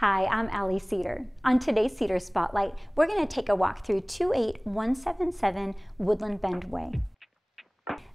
Hi, I'm Allie Seder. On today's Seder Spotlight, we're going to take a walk through 28177 Woodland Bend Way.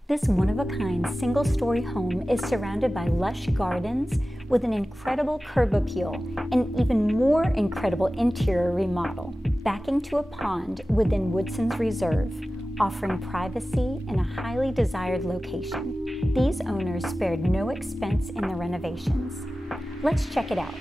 This one-of-a-kind single-story home is surrounded by lush gardens with an incredible curb appeal and even more incredible interior remodel, backing to a pond within Woodson's Reserve, offering privacy in a highly desired location. These owners spared no expense in the renovations. Let's check it out.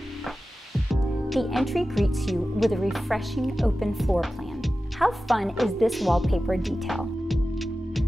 The entry greets you with a refreshing open floor plan. How fun is this wallpaper detail?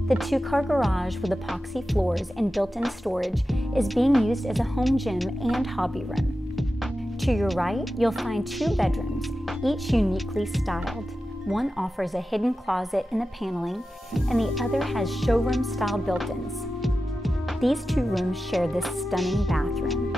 The two-car garage with epoxy floors and built-in storage is being used as a home gym and hobby room. To your right, you'll find two bedrooms, each uniquely styled. One offers a hidden closet in the paneling, and the other has showroom-style built-ins. These two rooms share this stunning bathroom.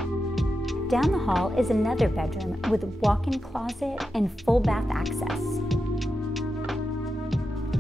Down the hall is another bedroom with walk-in closet and full bath access.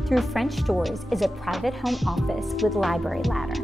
Through French doors is a private home office with library ladder.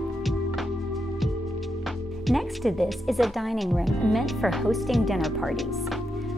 Next to this is a dining room meant for hosting dinner parties.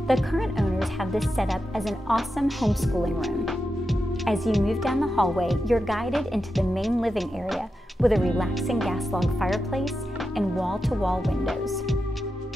The current owners have this set up as an awesome homeschooling room. As you move down the hallway, you're guided into the main living area with a relaxing gas log fireplace and wall-to-wall -wall windows.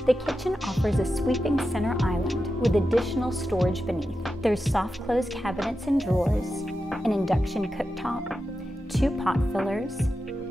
The kitchen offers a sweeping center island with additional storage beneath. There's soft close cabinets and drawers, an induction cooktop, two pot fillers,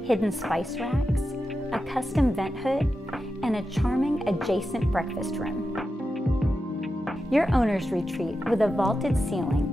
hidden spice racks, a custom vent hood, and a charming adjacent breakfast room. Your owner's retreat with a vaulted ceiling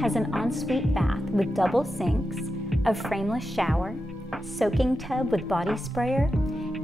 has an ensuite bath with double sinks, a frameless shower, soaking tub with body sprayer,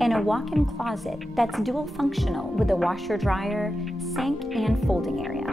and a walk-in closet that's dual functional with a washer dryer, sink, and folding area.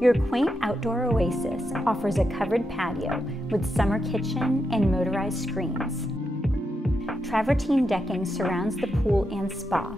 Your quaint outdoor oasis offers a covered patio with summer kitchen and motorized screens. Travertine decking surrounds the pool and spa.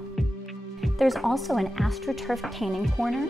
There's also an AstroTurf tanning corner,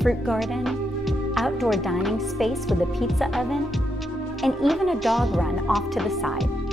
fruit garden, outdoor dining space with a pizza oven, and even a dog run off to the side.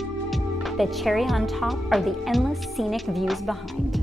The cherry on top are the endless scenic views behind.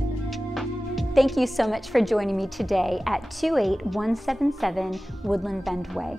Thank you so much for joining me today at 28177 Woodland Bend Way.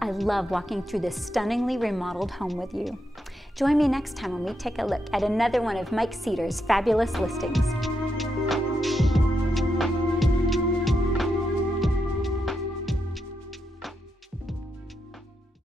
I love walking through this stunningly remodeled home with you. Join me next time when we take a look at another one of Mike Seder's fabulous listings.